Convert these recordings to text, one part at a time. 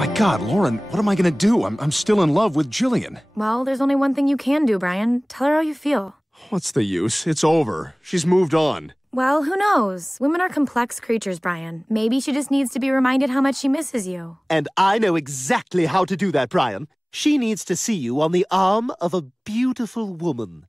My God, Lauren, what am I gonna do? I'm, I'm still in love with Jillian. Well, there's only one thing you can do, Brian. Tell her how you feel. What's the use? It's over. She's moved on. Well, who knows? Women are complex creatures, Brian. Maybe she just needs to be reminded how much she misses you. And I know exactly how to do that, Brian. She needs to see you on the arm of a beautiful woman.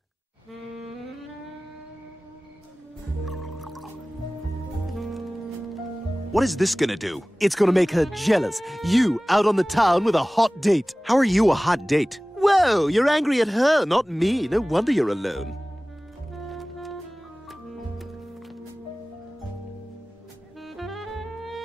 What is this gonna do? It's gonna make her jealous. You out on the town with a hot date. How are you a hot date? Whoa, you're angry at her, not me. No wonder you're alone.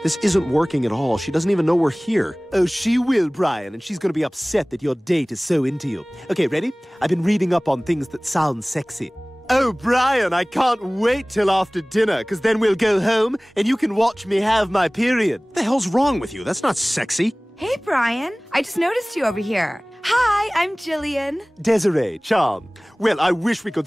This isn't working at all. She doesn't even know we're here. Oh, she will, Brian, and she's gonna be upset that your date is so into you. Okay, ready? I've been reading up on things that sound sexy. Oh, Brian, I can't wait till after dinner, because then we'll go home and you can watch me have my period. What the hell's wrong with you? That's not sexy. Hey, Brian. I just noticed you over here. Hi, I'm Jillian. Desiree, charm. Well, I wish we could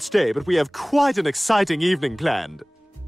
stay, but we have quite an exciting evening planned.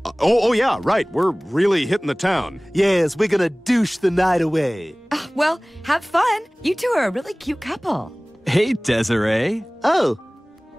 Uh, oh, oh yeah, right. We're really hitting the town. Yes, we're gonna douche the night away. Uh, well, have fun. You two are a really cute couple. Hey, Desiree. Oh,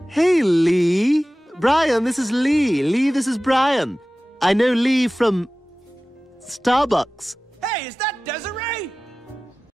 hey, Lee. Brian, this is Lee. Lee, this is Brian. I know Lee from Starbucks. Hey, is that Desiree?